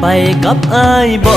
ไปกับอายบ่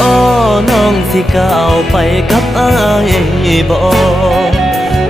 น้องสิก้าวไปกับอายบ่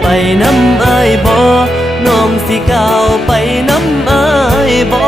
ไปน้ำอายบ่น้องสิก้าวไปน้ำอายบ่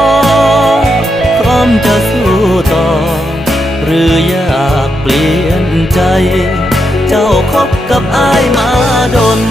พร้อมจะสู้ต่อ หรืออยากเปลี่ยนใจ เจ้าคบกับอายมาดน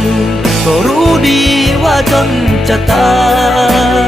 ก็รู้ดีว่าจนจะตา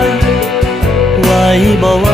ยไหวบ่ไหว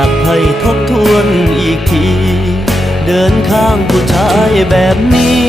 ากให้ทบทวนอีกที เดินข้างผู้ชายแบบนี้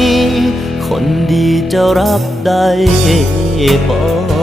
คนดีจะรับได้บ่